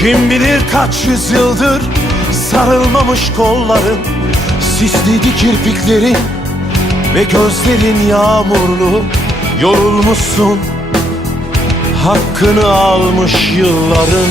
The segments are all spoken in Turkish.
Kim bilir kaç yüzyıldır Sarılmamış kolların Sisliydi kirpiklerin Ve gözlerin yağmurlu. Yorulmuşsun Hakkını almış yılların.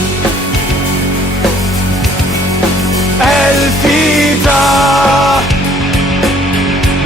Elfida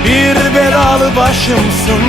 Bir belalı başımsın.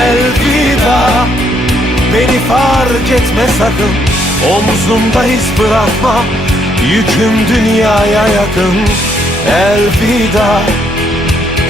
Elfida Beni fark etme sakın Omzumda iz bırakma Yüküm dünyaya yakın. Elfida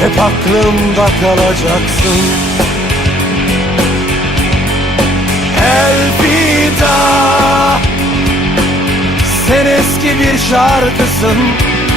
Hep aklımda kalacaksın. Elfida Sen eski bir şarkısın.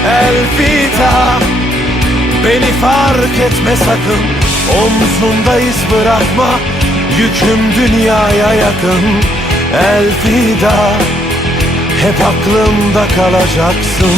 Elfida Beni fark etme sakın. Omzunda iz bırakma Yüküm dünyaya yakın Elfida Hep aklımda kalacaksın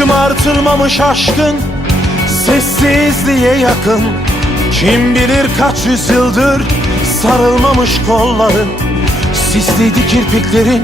Şımartılmamış aşkın Sessizliğe yakın. Kim bilir kaç yüzyıldır Sarılmamış kolların Sisliydi kirpiklerin